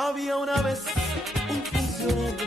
Había una vez un funcionario,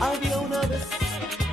había una vez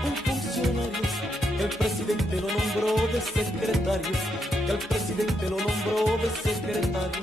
un funcionario, el presidente lo nombró de secretario, el presidente lo nombró de secretario,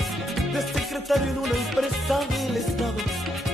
de secretario en una empresa del Estado,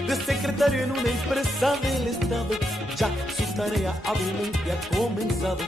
de secretario en una empresa del Estado, ya tarea hábilmente ha comenzado,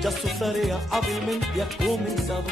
ya su tarea hábilmente ha comenzado.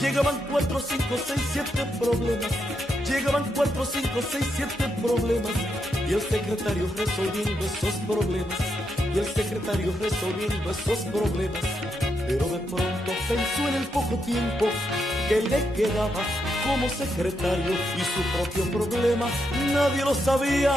Llegaban cuatro, cinco, seis, siete problemas Llegaban cuatro, cinco, seis, siete problemas y el secretario resolviendo esos problemas y el secretario resolviendo esos problemas. Pero de pronto pensó en el poco tiempo que le quedaba como secretario y su propio problema nadie lo sabía.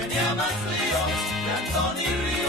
Tenía más líos que Antonio Río.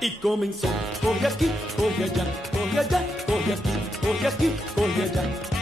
Y comenzó, coge aquí, coge allá, coge allá, coge aquí, coge aquí, coge allá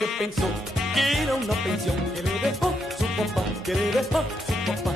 porque pensó que era una pensión que le dejó su papá, que le dejó su papá.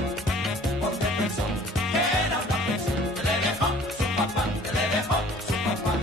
Porque pensó que era una pensión que le dejó su papá, que le dejó su papá.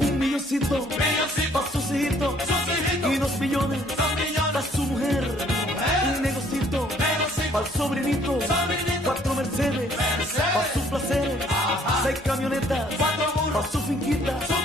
Un milloncito, para sus hijitos, y dos millones, para su sobrinito, cuatro Mercedes, para sus placeres, seis camionetas, para su finquita,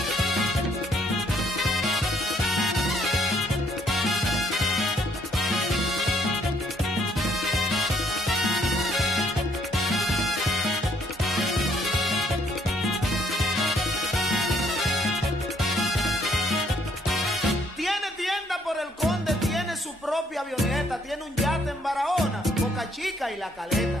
avioneta, tiene un yate en Barahona, Boca Chica y La Caleta.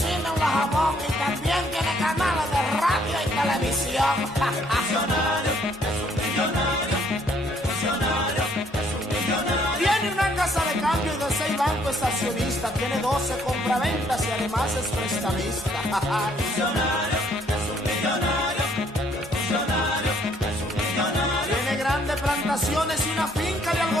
Cambio y de seis bancos estacionistas, tiene 12 compraventas y además es prestamista. Funcionario es un millonario, el funcionario es un millonario. Tiene grandes plantaciones y una finca de algodón.